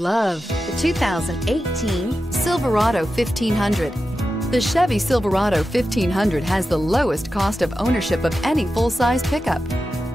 Love the 2018 Silverado 1500. The Chevy Silverado 1500 has the lowest cost of ownership of any full-size pickup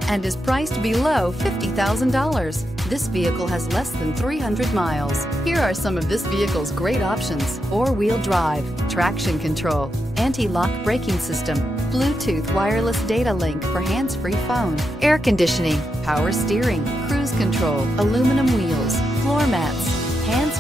and is priced below $50,000. This vehicle has less than 300 miles. Here are some of this vehicle's great options. Four-wheel drive, traction control, anti-lock braking system, Bluetooth wireless data link for hands-free phone, air conditioning, power steering, cruise control, aluminum wheels,